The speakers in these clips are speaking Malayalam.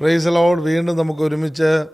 പ്രൈസ് ലോഡ് വീണ്ടും നമുക്ക് ഒരുമിച്ച്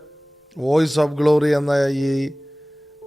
വോയിസ് ഓഫ് ഗ്ലോറി എന്ന ഈ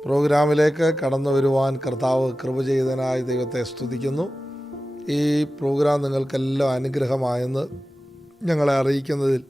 പ്രോഗ്രാമിലേക്ക് കടന്നു വരുവാൻ കർത്താവ് കൃപ ചെയ്തതിനായി ദൈവത്തെ സ്തുതിക്കുന്നു. ഈ പ്രോഗ്രാം നിങ്ങൾക്കെല്ലാം അനുഗ്രഹമായെന്ന് ഞങ്ങളെ അറിയിക്കുന്നതിൽ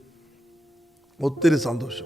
ഒത്തിരി സന്തോഷം.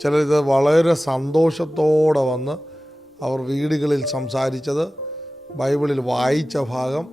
ചിലരിത് വളരെ സന്തോഷത്തോടെ വന്ന് അവർ വീടുകളിൽ സംസാരിച്ചത് ബൈബിളിൽ വായിച്ച ഭാഗം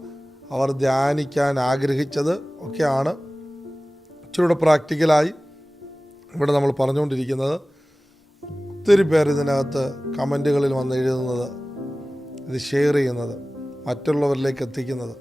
അവർ ധ്യാനിക്കാൻ ആഗ്രഹിച്ചത് ഒക്കെയാണ്. ഇച്ചിരൂടെ പ്രാക്ടിക്കലായി ഇവിടെ നമ്മൾ പറഞ്ഞുകൊണ്ടിരിക്കുന്നത് ഒത്തിരി പേർ ഇതിനകത്ത് കമന്റുകളിൽ വന്ന് എഴുതുന്നത് ഇത് ഷെയർ ചെയ്യുന്നത് മറ്റുള്ളവരിലേക്ക് എത്തിക്കുന്നത്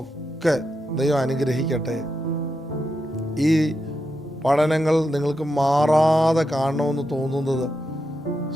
ഒക്കെ ദൈവം അനുഗ്രഹിക്കട്ടെ. ഈ പഠനങ്ങൾ നിങ്ങൾക്ക് മാറാതെ കാണണമെന്ന് തോന്നുന്നത്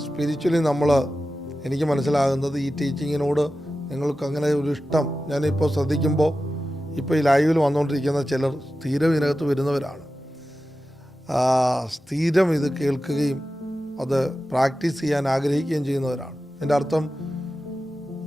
സ്പിരിച്വലി നമ്മൾ എനിക്ക് മനസ്സിലാകുന്നത് ഈ ടീച്ചിങ്ങിനോട് നിങ്ങൾക്ക് അങ്ങനെ ഒരു ഇഷ്ടം. ഞാനിപ്പോൾ ശ്രദ്ധിക്കുമ്പോൾ ഇപ്പോൾ ഈ ലൈവിൽ വന്നുകൊണ്ടിരിക്കുന്ന ചിലർ സ്ഥിരം ഇതിനകത്ത് വരുന്നവരാണ്. സ്ഥിരം ഇത് കേൾക്കുകയും അത് പ്രാക്ടീസ് ചെയ്യാൻ ആഗ്രഹിക്കുകയും ചെയ്യുന്നവരാണ്. എന്റെ അർത്ഥം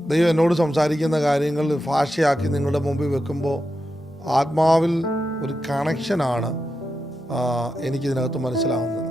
ദൈവം എന്നോട് സംസാരിക്കുന്ന കാര്യങ്ങൾ ഭാഷയാക്കി നിങ്ങളുടെ മുമ്പിൽ വെക്കുമ്പോൾ ആത്മാവിൽ ഒരു കണക്ഷനാണ് എനിക്കിതിനകത്ത് മനസ്സിലാകുന്നത്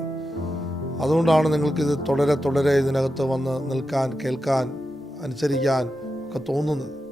അതുകൊണ്ടാണ് നിങ്ങൾക്കിത് തുടരെ തുടരെ ഇതിനകത്ത് വന്ന് നിൽക്കാൻ കേൾക്കാൻ അനുസരിക്കാൻ ഒക്കെ തോന്നുന്നത്.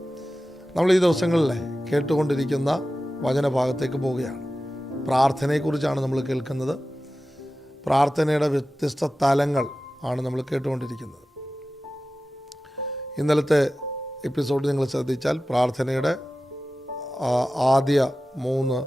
നമ്മൾ ഈ ദിവസങ്ങളിൽ കേട്ടുകൊണ്ടിരിക്കുന്ന വചനഭാഗത്തേക്ക് പോവുകയാണ്. പ്രാർത്ഥനയെക്കുറിച്ചാണ് നമ്മൾ കേൾക്കുന്നത്. പ്രാർത്ഥനയുടെ വ്യത്യസ്ത തലങ്ങൾ ആണ് നമ്മൾ കേട്ടുകൊണ്ടിരിക്കുന്നത്. ഇന്നലത്തെ എപ്പിസോഡ് നിങ്ങൾ ശ്രദ്ധിച്ചാൽ പ്രാർത്ഥനയുടെ ആദ്യ മൂന്ന്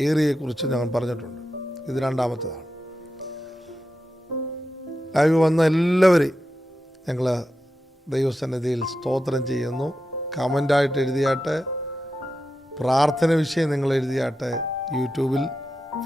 ഏരിയയെക്കുറിച്ച് ഞങ്ങൾ പറഞ്ഞിട്ടുണ്ട്. ഇത് രണ്ടാമത്തതാണ്. ലൈവ് വന്ന എല്ലാവരെയും ഞങ്ങൾ ദൈവസന്നിധിയിൽ സ്തോത്രം ചെയ്യുന്നു. കമന്റായിട്ട് എഴുതിയാട്ടെ പ്രാർത്ഥന വിഷയം നിങ്ങൾ എഴുതിയാട്ടെ യൂട്യൂബിൽ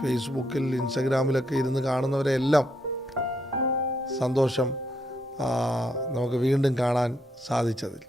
ഫേസ്ബുക്കിൽ ഇൻസ്റ്റഗ്രാമിലൊക്കെ ഇരുന്ന് കാണുന്നവരെ എല്ലാം സന്തോഷം നമുക്ക് വീണ്ടും കാണാൻ സാധിച്ചതിൽ.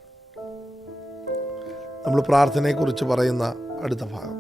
നമ്മൾ പ്രാർത്ഥനയെക്കുറിച്ച് പറയുന്ന അടുത്ത ഭാഗം.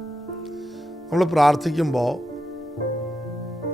നമ്മൾ പ്രാർത്ഥിക്കുമ്പോൾ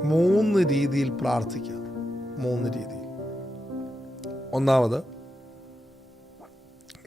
മൂന്ന് രീതിയിൽ പ്രാർത്ഥിക്കാം. മൂന്ന് രീതിയിൽ. ഒന്നാമത്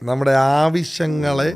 നമ്മുടെ ആവശ്യങ്ങളെ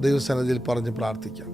ദൈവസന്നിധിയിൽ പറഞ്ഞ് പ്രാർത്ഥിക്കാം.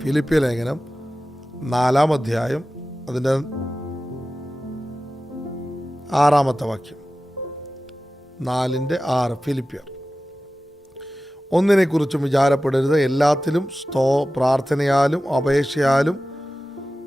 ഫിലിപ്പിയ ലേഖനം നാലാം അധ്യായം അതിന്റെ ആറാമത്തെ വാക്യം. നാലിന്റെ ആറ് ഫിലിപ്പിയർ. ഒന്നിനെക്കുറിച്ചും വിചാരപ്പെടരുത്. എല്ലാത്തിലും സ്തോ പ്രാർത്ഥനയാലും അപേക്ഷയാലും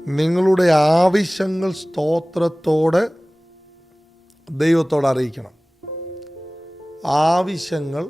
നിങ്ങളുടെ ആവശ്യങ്ങൾ സ്തോത്രത്തോടെ ദൈവത്തോട് അറിയിക്കണം. ആവശ്യങ്ങൾ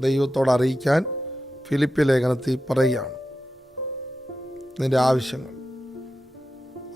ദൈവത്തോട് അറിയിക്കാൻ ഫിലിപ്പി ലേഖനത്തിൽ പറയുകയാണ്. നിന്റെ ആവശ്യങ്ങൾ.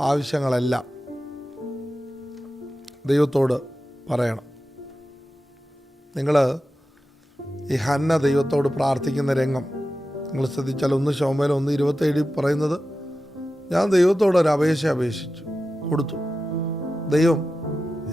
ആവശ്യങ്ങളെല്ലാം ദൈവത്തോട് പറയണം. നിങ്ങൾ ഈ ഹന്ന ദൈവത്തോട് പ്രാർത്ഥിക്കുന്ന രംഗം നിങ്ങൾ ശ്രദ്ധിച്ചാൽ ഒന്ന് ശോമേല ഒന്ന് ഇരുപത്തേഴിൽ പറയുന്നത് ഞാൻ ദൈവത്തോട് ഒരു അപേക്ഷ അപേക്ഷിച്ചു കൊടുത്തു. ദൈവം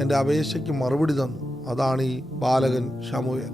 എന്റെ അപേക്ഷയ്ക്ക് മറുപടി തന്നു. അതാണ് ഈ ബാലകൻ ഷമുവേൽ.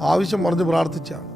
ആവശ്യം പറഞ്ഞ് പ്രാർത്ഥിച്ചാണ്.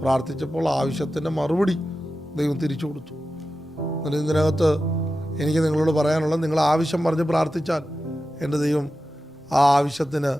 പ്രാർത്ഥിച്ചപ്പോൾ ആവശ്യത്തിന്റെ മറുപടി ദൈവം തിരിച്ചു കൊടുത്തു. എന്നിട്ട് ഇതിനകത്ത് എനിക്ക് നിങ്ങളോട് പറയാനുള്ളത് നിങ്ങൾ ആവശ്യം പറഞ്ഞ് പ്രാർത്ഥിച്ചാൽ എന്റെ ദൈവം ആ ആവശ്യത്തിന്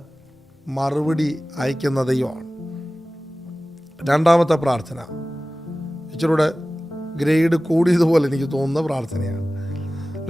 മറുപടി അയക്കുന്ന ദൈവമാണ്. രണ്ടാമത്തെ പ്രാർത്ഥന. ഇച്ചിരൂടെ ഗ്രേഡ് കൂടിയതുപോലെ എനിക്ക് തോന്നുന്ന പ്രാർത്ഥനയാണ്.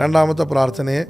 രണ്ടാമത്തെ പ്രാർത്ഥനയെ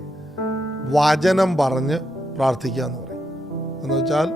വചനം പറഞ്ഞ് പ്രാർത്ഥിക്കുക എന്ന് പറയും. എന്ന് വെച്ചാൽ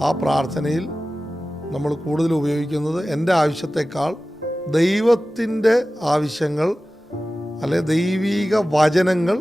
ആ പ്രാർത്ഥനയിൽ നമ്മൾ കൂടുതൽ ഉപയോഗിക്കുന്നത് എന്റെ ആവശ്യത്തെക്കാൾ ദൈവത്തിന്റെ ആവശ്യങ്ങൾ അല്ലെ ദൈവിക വചനങ്ങൾ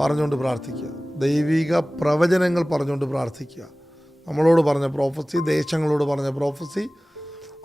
പറഞ്ഞുകൊണ്ട് പ്രാർത്ഥിക്കുക. ദൈവിക പ്രവചനങ്ങൾ പറഞ്ഞുകൊണ്ട് പ്രാർത്ഥിക്കുക. നമ്മളോട് പറഞ്ഞ പ്രോഫസി ദേശങ്ങളോട് പറഞ്ഞ പ്രോഫസി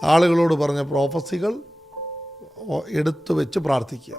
ആളുകളോട് പറഞ്ഞ പ്രോഫസികൾ എടുത്തു വെച്ച് പ്രാർത്ഥിക്കുക.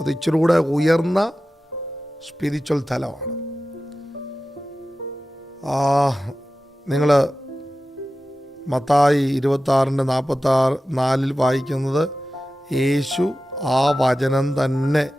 അത് ഇച്ചിരി കൂടെ ഉയർന്ന സ്പിരിച്വൽ തലമാണ്. നിങ്ങൾ മത്തായി ഇരുപത്താറിന്റെ നാൽപ്പത്താറ് നാലിൽ വായിക്കുന്നത് യേശു ആ വചനം തന്നെ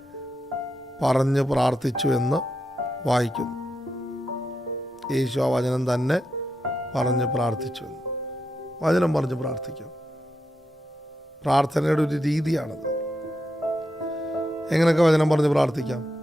പറഞ്ഞ് പ്രാർത്ഥിച്ചു എന്ന് വായിക്കുന്നു. യേശു ആ വചനം തന്നെ പറഞ്ഞ് പ്രാർത്ഥിച്ചു എന്ന്. വചനം പറഞ്ഞ് പ്രാർത്ഥിക്കാം. പ്രാർത്ഥനയുടെ ഒരു രീതിയാണത്. എങ്ങനെയൊക്കെ വചനം പറഞ്ഞ് പ്രാർത്ഥിക്കാം?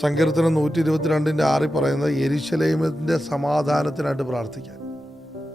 സങ്കീർത്തനം നൂറ്റി ഇരുപത്തിരണ്ടിന്റെ ആറിൽ പറയുന്നത് എരിശലേമിന്റെ സമാധാനത്തിനായിട്ട് പ്രാർത്ഥിക്കാൻ.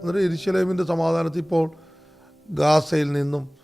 എന്നിട്ട് എരിശലേമിന്റെ സമാധാനത്തിൽ ഇപ്പോൾ ഗാസയിൽ നിന്നും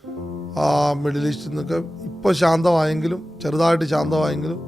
ആ മിഡിൽ ഈസ്റ്റിൽ നിന്നൊക്കെ ഇപ്പോൾ ശാന്തമായെങ്കിലും ചെറുതായിട്ട് ശാന്തമായെങ്കിലും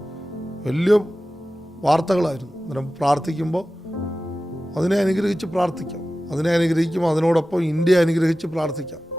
വലിയ വാർത്തകളായിരുന്നു. അന്നേരം പ്രാർത്ഥിക്കുമ്പോൾ അതിനെ അനുഗ്രഹിച്ച് പ്രാർത്ഥിക്കാം. അതിനെ അനുഗ്രഹിക്കുമ്പോൾ അതിനോടൊപ്പം ഇന്ത്യ അനുഗ്രഹിച്ച് പ്രാർത്ഥിക്കാം.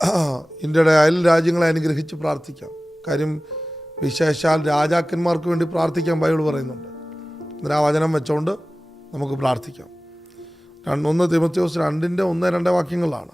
ഇന്ത്യയുടെ അയൽ രാജ്യങ്ങളെ അനുഗ്രഹിച്ച് പ്രാർത്ഥിക്കാം. കാര്യം വിശേഷാൽ രാജാക്കന്മാർക്ക് വേണ്ടി പ്രാർത്ഥിക്കാൻ ബൈബിൾ പറയുന്നുണ്ട്. അന്നേരം ആ വചനം വെച്ചുകൊണ്ട് നമുക്ക് പ്രാർത്ഥിക്കാം. രണ്ട് ഒന്ന് തിമത്യോസ് രണ്ടിന്റെ ഒന്ന് രണ്ട് വാക്യങ്ങളാണ്.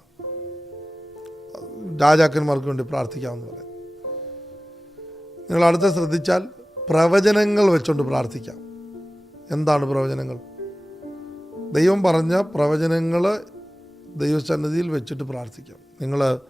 രാജാക്കന്മാർക്ക് വേണ്ടി പ്രാർത്ഥിക്കാമെന്ന് പറയുന്നത്. നിങ്ങൾ അടുത്ത ശ്രദ്ധിച്ചാൽ പ്രവചനങ്ങൾ വെച്ചുകൊണ്ട് പ്രാർത്ഥിക്കാം. എന്താണ് പ്രവചനങ്ങൾ? ദൈവം പറഞ്ഞ പ്രവചനങ്ങൾ ദൈവസന്നിധിയിൽ വെച്ചിട്ട് പ്രാർത്ഥിക്കാം. നിങ്ങൾ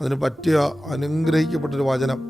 അതിന് പറ്റിയ അനുഗ്രഹിക്കപ്പെട്ടൊരു വചനം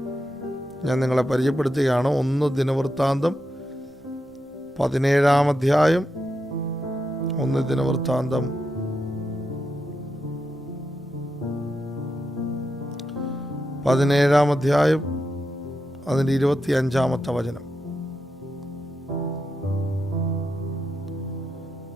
ഞാൻ നിങ്ങളെ പരിചയപ്പെടുത്തുകയാണ്. ഒന്ന് ദിനവൃത്താന്തം പതിനേഴാം അധ്യായം. ഒന്ന് ദിനവൃത്താന്തം. പതിനേഴാം അധ്യായം അതിന്റെ ഇരുപത്തി അഞ്ചാമത്തെ വചനം.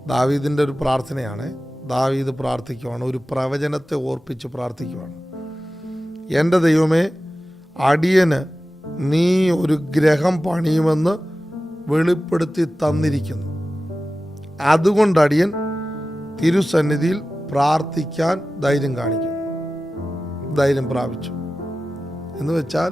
ദാവീദിന്റെ ഒരു പ്രാർത്ഥനയാണ്. ദാവീദ് പ്രാർത്ഥിക്കുവാണ് ഒരു പ്രവചനത്തെ ഓർപ്പിച്ച് പ്രാർത്ഥിക്കുവാണ്. എന്റെ ദൈവമേ അടിയന് നീ ഒരു ഗ്രഹം പണിയുമെന്ന് വെളിപ്പെടുത്തി തന്നിരിക്കുന്നു. അതുകൊണ്ട് അടിയൻ തിരുസന്നിധിയിൽ പ്രാർത്ഥിക്കാൻ ധൈര്യം കാണിക്കുന്നു. ധൈര്യം പ്രാപിച്ചു. എന്ന് വെച്ചാൽ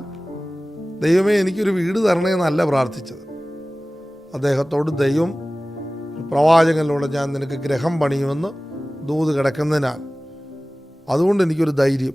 ദൈവമേ എനിക്കൊരു വീട് തരണമെന്നല്ല പ്രാർത്ഥിച്ചത്. അദ്ദേഹത്തോട് ദൈവം പ്രവാചകനിലൂടെ ഞാൻ നിനക്ക് ഗ്രഹം പണിയുമെന്ന് ദൂത് കിടക്കുന്നതിനാൽ അതുകൊണ്ട് എനിക്കൊരു ധൈര്യം.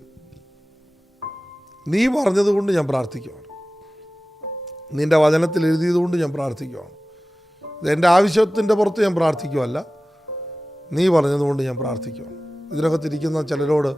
നീ പറഞ്ഞതുകൊണ്ട് ഞാൻ പ്രാർത്ഥിക്കുവാണ്. നിന്റെ വചനത്തിൽ എഴുതിയതുകൊണ്ട് ഞാൻ പ്രാർത്ഥിക്കുവാണ്. ഇത് എന്റെ ആവശ്യത്തിന്റെ പുറത്ത് ഞാൻ പ്രാർത്ഥിക്കുമല്ല നീ പറഞ്ഞതുകൊണ്ട് ഞാൻ പ്രാർത്ഥിക്കുവാണ്. ഇതിനകത്തിരിക്കുന്ന ചിലരോട്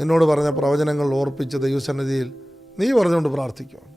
നിന്നോട് പറഞ്ഞ പ്രവചനങ്ങൾ ഓർപ്പിച്ച ദൈവസന്നിധിയിൽ നീ പറഞ്ഞുകൊണ്ട് പ്രാർത്ഥിക്കുവാണ്.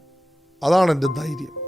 അതാണ് എന്റെ ധൈര്യം.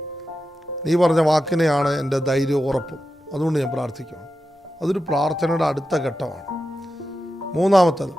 നീ പറഞ്ഞ വാക്കിനെയാണ് എന്റെ ധൈര്യം ഉറപ്പും. അതുകൊണ്ട് ഞാൻ പ്രാർത്ഥിക്കുവാണ്. അതൊരു പ്രാർത്ഥനയുടെ അടുത്ത ഘട്ടമാണ്. മൂന്നാമത്തത്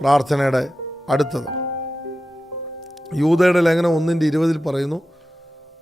പ്രാർത്ഥനയുടെ അടുത്തത്. യൂതയുടെ ലേഖനം ഒന്നിന്റെ ഇരുപതിൽ പറയുന്നു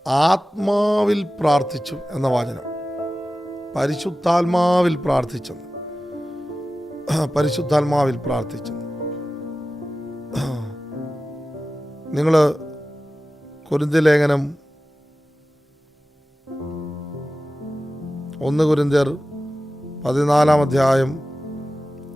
ആത്മാവിൽ പ്രാർത്ഥിച്ചു എന്ന വാചനം. പരിശുദ്ധാത്മാവിൽ പ്രാർത്ഥിച്ചെന്ന് പരിശുദ്ധാത്മാവിൽ പ്രാർത്ഥിച്ചെന്ന് നിങ്ങൾ കുരുന്തലേഖനം ഒന്ന് കുരുന്തിയർ പതിനാലാം അധ്യായം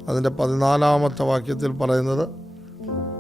അതിന്റെ പതിനാലാമത്തെ വാക്യത്തിൽ പറയുന്നത്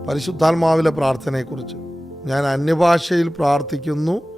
പരിശുദ്ധാത്മാവിലെ പ്രാർത്ഥനയെക്കുറിച്ച്. ഞാൻ അന്യഭാഷയിൽ പ്രാർത്ഥിക്കുന്നു.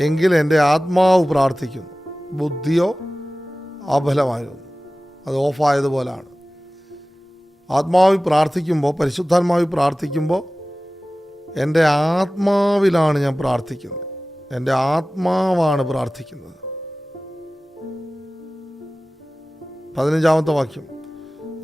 എങ്കിൽ എന്റെ ആത്മാവ് പ്രാർത്ഥിക്കുന്നു. ബുദ്ധിയോ അബലമായിരുന്നു. അത് ഓഫായതുപോലാണ് ആത്മാവി പ്രാർത്ഥിക്കുമ്പോൾ പരിശുദ്ധാത്മാവി പ്രാർത്ഥിക്കുമ്പോൾ എന്റെ ആത്മാവിലാണ് ഞാൻ പ്രാർത്ഥിക്കുന്നത്. എന്റെ ആത്മാവാണ് പ്രാർത്ഥിക്കുന്നത്. പതിനഞ്ചാമത്തെ വാക്യം.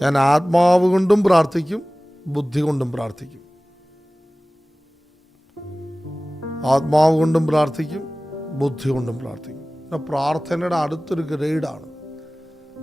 ഞാൻ ആത്മാവ് കൊണ്ടും പ്രാർത്ഥിക്കും ബുദ്ധി കൊണ്ടും പ്രാർത്ഥിക്കും. ആത്മാവ് കൊണ്ടും പ്രാർത്ഥിക്കും ബുദ്ധി കൊണ്ടും പ്രാർത്ഥിക്കും. പിന്നെ പ്രാർത്ഥനയുടെ അടുത്തൊരു ഗ്രേഡാണ്.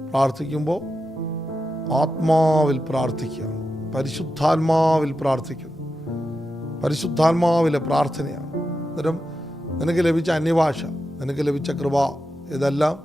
പ്രാർത്ഥിക്കുമ്പോൾ ആത്മാവിൽ പ്രാർത്ഥിക്കുക. പരിശുദ്ധാത്മാവിൽ പ്രാർത്ഥിക്കുന്നു പരിശുദ്ധാത്മാവിലെ പ്രാർത്ഥനയാണ്. അന്നേരം നിനക്ക് ലഭിച്ച അന്യഭാഷ നിനക്ക് ലഭിച്ച കൃപ ഇതെല്ലാം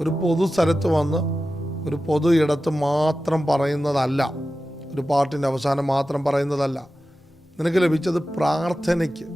ഒരു പൊതു സ്ഥലത്ത് വന്ന് ഒരു പൊതു ഇടത്ത് മാത്രം പറയുന്നതല്ല. ഒരു പാട്ടിന്റെ അവസാനം മാത്രം പറയുന്നതല്ല. നിനക്ക് ലഭിച്ചത് പ്രാർത്ഥനയ്ക്ക്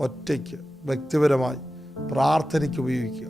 ഒറ്റയ്ക്ക് വ്യക്തിപരമായി. പ്രാർത്ഥനയ്ക്ക് ഉപയോഗിക്കുക.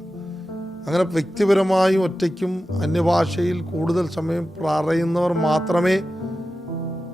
അങ്ങനെ വ്യക്തിപരമായും ഒറ്റയ്ക്കും അന്യഭാഷയിൽ കൂടുതൽ സമയം പറയുന്നവർ മാത്രമേ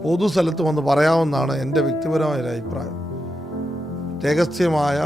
പൊതുസ്ഥലത്ത് വന്ന് പറയാമെന്നാണ് എന്റെ വ്യക്തിപരമായ ഒരു അഭിപ്രായം. രഹസ്യമായ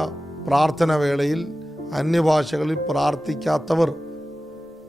പ്രാർത്ഥന വേളയിൽ അന്യഭാഷകളിൽ പ്രാർത്ഥിക്കാത്തവർ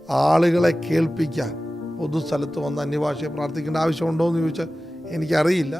ആളുകളെ കേൾപ്പിക്കാൻ പൊതുസ്ഥലത്ത് വന്ന് അന്യഭാഷയെ പ്രാർത്ഥിക്കേണ്ട ആവശ്യമുണ്ടോ എന്ന് ചോദിച്ചാൽ എനിക്കറിയില്ല.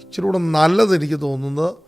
ഇച്ചിരി കൂടെ നല്ലത് എനിക്ക് തോന്നുന്നത്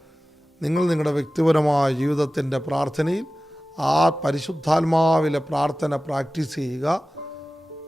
നിങ്ങൾ നിങ്ങളുടെ വ്യക്തിപരമായ ജീവിതത്തിന്റെ പ്രാർത്ഥനയിൽ ആ പരിശുദ്ധാത്മാവിലെ പ്രാർത്ഥന പ്രാക്ടീസ് ചെയ്യുക.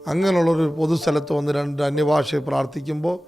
അങ്ങനെയുള്ളൊരു പൊതുസ്ഥലത്ത് വന്ന് രണ്ട് അന്യഭാഷയെ പ്രാർത്ഥിക്കുമ്പോൾ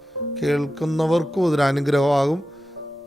കേൾക്കുന്നവർക്കും അതൊരു അനുഗ്രഹമാകും.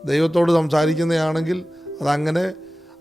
ദൈവത്തോട് സംസാരിക്കുന്നതാണെങ്കിൽ അതങ്ങനെ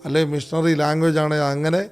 അല്ലെങ്കിൽ മിഷണറി ലാംഗ്വേജ് ആണെങ്കിൽ അങ്ങനെ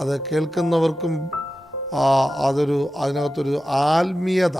അത് കേൾക്കുന്നവർക്കും അതൊരു അതിനകത്തൊരു ആത്മീയത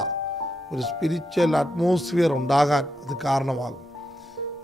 ഒരു സ്പിരിച്വൽ അറ്റ്മോസ്ഫിയർ ഉണ്ടാകാൻ അത് കാരണമാകും.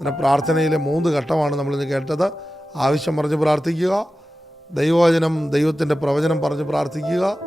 അങ്ങനെ പ്രാർത്ഥനയിലെ മൂന്ന് ഘട്ടമാണ് നമ്മളിന്ന് കേട്ടത്. ആവശ്യം പറഞ്ഞ് പ്രാർത്ഥിക്കുക. ദൈവവചനം ദൈവത്തിന്റെ പ്രവചനം പറഞ്ഞ് പ്രാർത്ഥിക്കുക.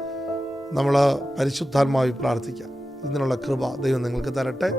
നമ്മൾ പരിശുദ്ധാത്മാവി പ്രാർത്ഥിക്കുക ഇതിനുള്ള കൃപ ദൈവം നിങ്ങൾക്ക് തരട്ടെ.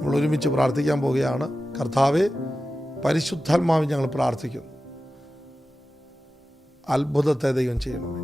നമ്മൾ ഒരുമിച്ച് പ്രാർത്ഥിക്കാൻ പോവുകയാണ്. കർത്താവെ പരിശുദ്ധാത്മാവി ഞങ്ങൾ പ്രാർത്ഥിക്കുന്നു. അത്ഭുതത്തെ ദൈവം ചെയ്യണമേ.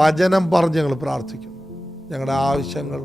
വചനം പറഞ്ഞ് ഞങ്ങൾ പ്രാർത്ഥിക്കുന്നു. ഞങ്ങളുടെ ആവശ്യങ്ങൾ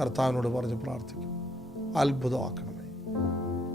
കർത്താവിനോട് പറഞ്ഞ് പ്രാർത്ഥിക്കും അത്ഭുതമാക്കണമേ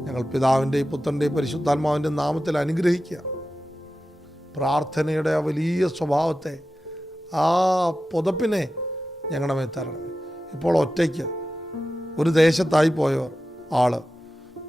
ഞങ്ങൾ പിതാവിന്റെയും പുത്രന്റെയും പരിശുദ്ധാത്മാവിന്റെ നാമത്തിൽ അനുഗ്രഹിക്കുക. പ്രാർത്ഥനയുടെ ആ വലിയ സ്വഭാവത്തെ ആ പുതപ്പിനെ ഞങ്ങളുടെ മേൽ തരണം. ഇപ്പോൾ ഒറ്റയ്ക്ക് ഒരു ദേശത്തായി പോയ ആൾ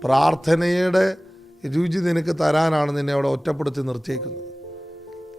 പ്രാർത്ഥനയുടെ രുചി നിനക്ക് തരാനാണ് നിന്നെ അവിടെ ഒറ്റപ്പെടുത്തി നിർത്തിയേക്കുന്നത്.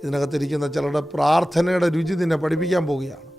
ഇതിനകത്തിരിക്കുന്ന ചിലരുടെ പ്രാർത്ഥനയുടെ രുചി നിന്നെ പഠിപ്പിക്കാൻ പോവുകയാണ്.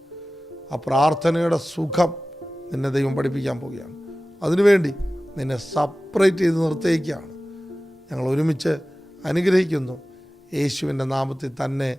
ആ പ്രാർത്ഥനയുടെ സുഖം നിന്നെ ദൈവം പഠിപ്പിക്കാൻ പോവുകയാണ്. അതിനുവേണ്ടി നിന്നെ സപ്പറേറ്റ് ചെയ്ത് നിർത്തിയേക്കാണ് ഞങ്ങൾ ഒരുമിച്ച് അനുഗ്രഹിക്കുന്നു. യേശുവിന്റെ നാമത്തിൽ തന്നെ.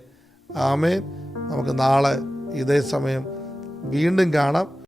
ആമേൻ. നമുക്ക് നാളെ ഇതേ സമയം വീണ്ടും കാണാം.